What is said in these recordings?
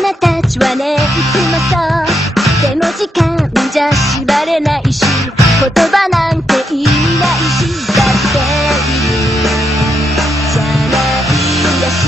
がり大人たちはねいつもそうで。も時間じゃ縛れないし言葉なんて意味ないしだっているじゃないだし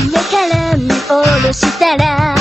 い上から見下ろしたら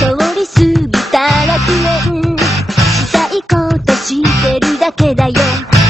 通り過ぎたら楽園したいことしてるだけだよ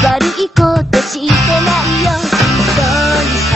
悪いことしてないよ一人さ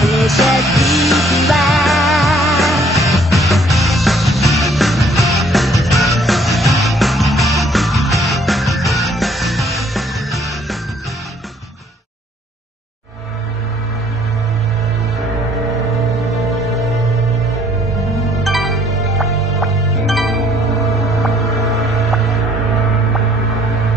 プレシャス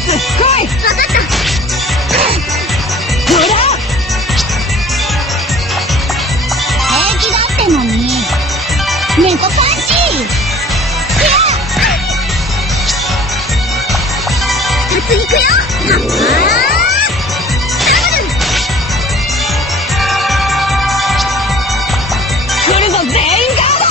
つ来いわかったほら平気だってのに。猫パンチ。ひゃ普通に行くよ。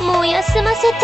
もう休ませて。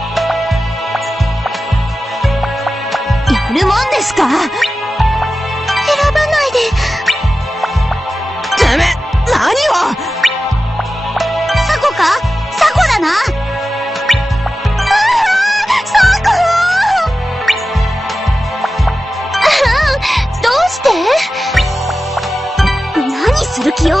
しよう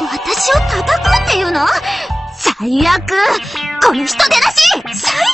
私を叩くっていうの？最悪。この人出なし！最悪！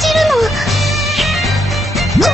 じるの。こ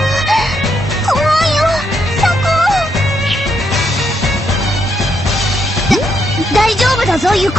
怖いよ。サコだ大丈夫だぞユコ。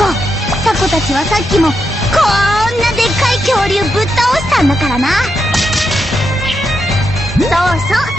サコたちはさっきもこんなでっかい恐竜ぶっ倒したんだからな。そうそう。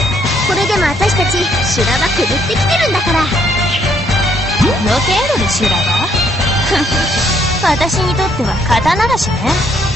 これでも私たち修羅場くぐってきてるんだから。の程度で修羅場？私にとっては刀だしね。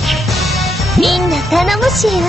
みんな頼もしいわ。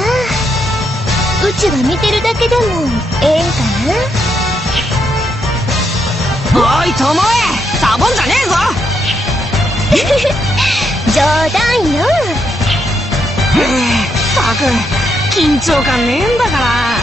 うちは見てるだけでもええんかな。おい、ともえサボんじゃねえぞ。冗談よ。ったく、緊張感ねえんだから。あ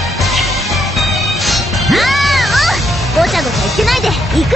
あもうごちゃごちゃ言ってないで。行く